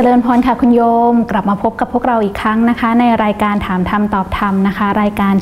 จริญพรค่ะคุณโยม กลับมาพบกับพวกเราอีกครั้งนะคะ ในรายการถามธรรมตอบธรรมนะคะ รายการ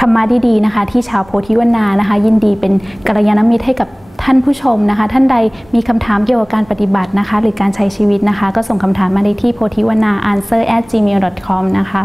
ธรรมะดีๆนะคะ ที่ชาวโพธิวนานะคะ ยินดีเป็นกัลยาณมิตรให้กับท่านผู้ชมนะคะ ท่านใดมีคำถามเกี่ยวกับการปฏิบัตินะคะ หรือการใช้ชีวิตนะคะ ก็ส่งคำถามมาได้ที่โพธิวนา answer at gmail com นะคะ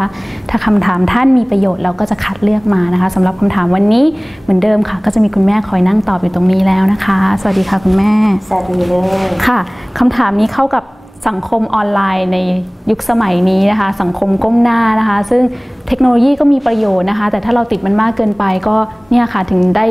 ถ้าคำถามท่านมีประโยชน์เราก็จะคัดเลือกมานะคะสำหรับคำถามวันนี้เหมือนเดิมค่ะ ก็จะมีคุณแม่คอยนั่งตอบอยู่ตรงนี้แล้วนะคะ สวัสดีค่ะคุณแม่ สวัสดีเลยค่ะคำถามนี้เข้ากับ สังคมออนไลน์ในยุคสมัยนี้นะคะ สังคมก้มหน้านะคะ ซึ่งเทคโนโลยีก็มีประโยชน์นะคะ แต่ถ้าเราติดมันมากเกินไปก็เนี่ยค่ะถึงได้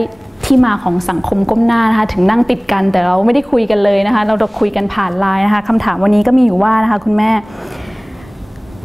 ที่มาของสังคมก้มหน้านะคะถึงนั่งติดกันแต่เราไม่ได้คุยกันเลยนะคะ เราคุยกันผ่านไลน์นะคะคำถามวันนี้ก็มีอยู่ว่านะคะคุณแม่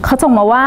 เขาส่งมาว่า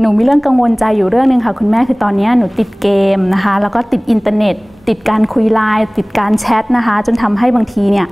หนูมีเรื่องกังวลใจอยู่เรื่องหนึ่งค่ะ คุณแม่คือตอนนี้หนูติดเกมนะคะ แล้วก็ติดอินเทอร์เน็ต ติดการคุยไลน์ติดการแชทนะคะ จนทำให้บางทีเนี่ย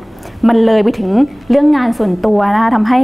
มันเลยไปถึงเรื่องงานส่วนตัวนะคะทำให้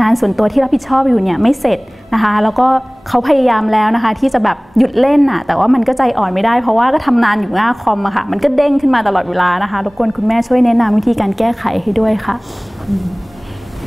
งานส่วนตัวที่รับผิดชอบอยู่เนี่ยไม่เสร็จนะคะแล้วก็เขาพยายามแล้วนะคะ ที่จะแบบหยุดเล่นน่ะแต่ว่ามันก็ใจอ่อนไม่ได้เพราะว่าก็ทำนานอยู่หน้าคอมอะค่ะ มันก็เด้งขึ้นมาตลอดเวลานะคะรบกวนคุณแม่ช่วยแนะนำวิธีการแก้ไขให้ด้วยค่ะ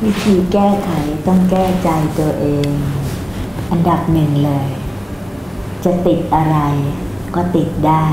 วิธีแก้ไขต้องแก้ใจตัวเอง อันดับหนึ่งเลย จะติดอะไรก็ติดได้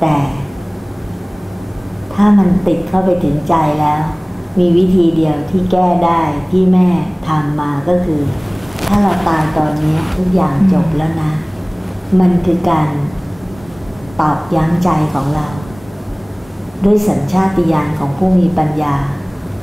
แต่ ถ้ามันติดเข้าไปถึงใจแล้ว มีวิธีเดียวที่แก้ได้ที่แม่ทำมาก็คือ ถ้าเราตายตอนนี้ทุกอย่างจบแล้วนะ มันคือการตอบยั้งใจของเรา ด้วยสัญชาติญาณของผู้มีปัญญา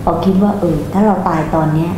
เราคิดว่าเออถ้าเราตายตอนนี้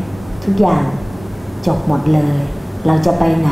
ทุกอย่างจบหมดเลย เราจะไปไหน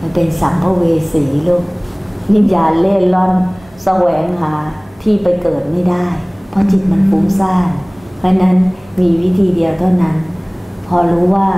มันเป็นสัมภเวสีลูกวิญญาณเล่ร่อนแสวงหา ที่ไปเกิดไม่ได้ เพราะจิตมันฟุ้งซ่านเพราะนั้นมีวิธีเดียวเท่านั้น พอรู้ว่า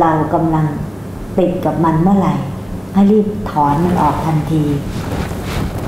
เรากำลังติดกับมันเมื่อไหร่ให้รีบถอนมันออกทันที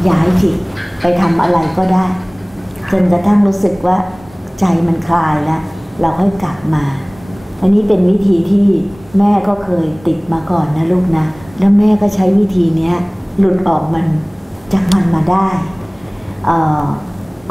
ย่าให้จิตไปทำอะไรก็ได้ จนกระทั่งรู้สึกว่าใจมันคลายแล้ว เราค่อยกลับมา อันนี้เป็นวิธีที่แม่ก็เคยติดมาก่อนนะลูกนะ แล้วแม่ก็ใช้วิธีเนี้ยหลุดออกมันจากมันมาได้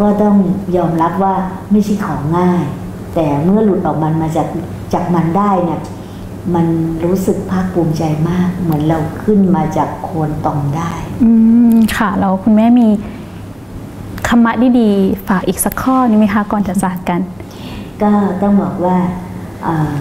ก็ต้องยอมรับว่าไม่ใช่ของง่าย แต่เมื่อหลุดออกมันมาจากจากมันได้เนี่ยมันรู้สึกภาคภูมิใจมาก เหมือนเราขึ้นมาจากโคนตอมได้ อืมค่ะ แล้วคุณแม่มีคำมะดีๆฝากอีกสักข้อนี้ไหมคะก่อนจะจากกัน ก็ต้องบอกว่าเอ่อ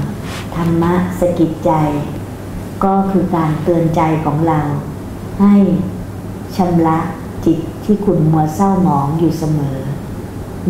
ธรรมะสะกิดใจ ก็คือการเตือนใจของเรา ให้ชำระจิต ที่ขุ่นมัวเศร้าหมองอยู่เสมอ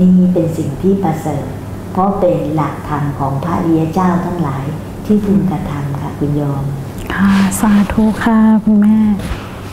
นี่เป็นสิ่งที่ประเสริฐเพราะเป็นหลักธรรมของพระอริยเจ้าทั้งหลายที่พึงกระทำค่ะคุณโยมค่ะสาธุค่ะคุณแม่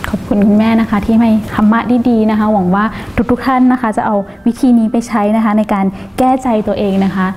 ขอบคุณคุณแม่นะคะ ที่ให้ธรรมะดีๆนะคะ หวังว่าทุกๆท่านนะคะ จะเอาวิธีนี้ไปใช้นะคะ ในการแก้ใจตัวเองนะคะ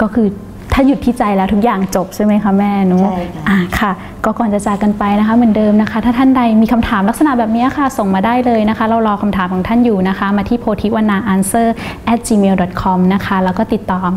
ก็คือ ถ้าหยุดที่ใจแล้วทุกอย่างจบใช่ไหมคะแม่หนูใช่ค่ะอ่าค่ะ ก็ก่อนจะจากกันไปนะคะเหมือนเดิมนะคะ ถ้าท่านใดมีคำถามลักษณะแบบนี้ค่ะ ส่งมาได้เลยนะคะ เรารอคำถามของท่านอยู่นะคะ มาที่โพธิวนา answer at gmail com นะคะ แล้วก็ติดตาม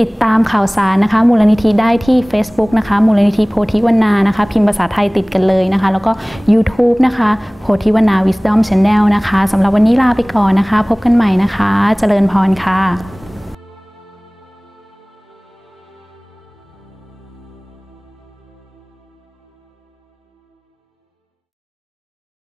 ติดตามข่าวสารนะคะ มูลนิธิได้ที่ Facebook นะคะ มูลนิธิโพธิวนานะคะ พิมพ์ภาษาไทยติดกันเลยนะคะ แล้วก็ YouTube นะคะโพธิวนา Wisdom Channel นะคะสำหรับวันนี้ลาไปก่อนนะคะ พบกันใหม่นะคะ เจริญพรค่ะ